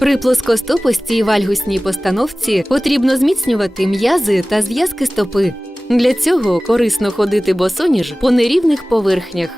При плоскостопості і вальгусній постановці потрібно зміцнювати м'язи та зв'язки стопи. Для цього корисно ходити босоніж по нерівних поверхнях.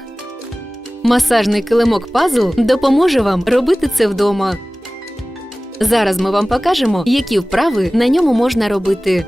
Масажний килимок пазл допоможе вам робити це вдома. Зараз ми вам покажемо, які вправи на ньому можна робити.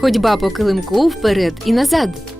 Ходьба по килимку вперед і назад.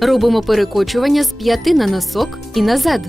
Робимо перекочування з п'яти на носок і назад.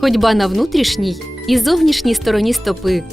Ходьба на внутрішній і зовнішній стороні стопи.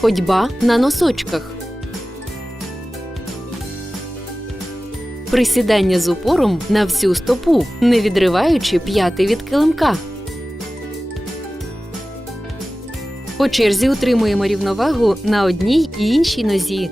Ходьба на носочках. Присідання з упором на всю стопу, не відриваючи п'яти від килимка. По черзі утримуємо рівновагу на одній і іншій нозі.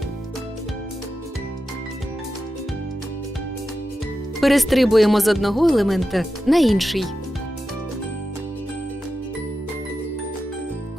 Перестрибуємо з одного елемента на інший.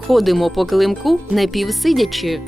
Ходимо по килимку напівсидячи.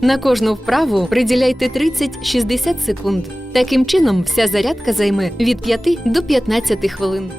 На кожну вправу приділяйте 30-60 секунд. Таким чином, вся зарядка займе від 5 до 15 хвилин.